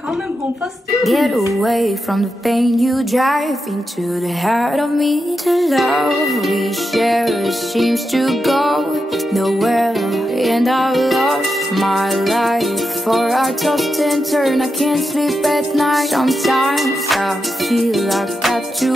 im Home for Students. Get away from the pain you drive into the heart of me. To love we share seems to go nowhere, and I lost my life for I tossed and turn. I can't sleep at night. Sometimes I feel I've got to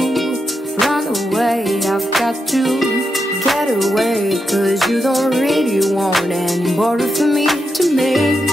run away. I've got to get away, cause you don't really want any more for me to make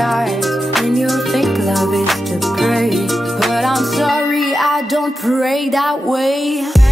hold. And you think love is to pray. But I'm sorry, I don't pray that way.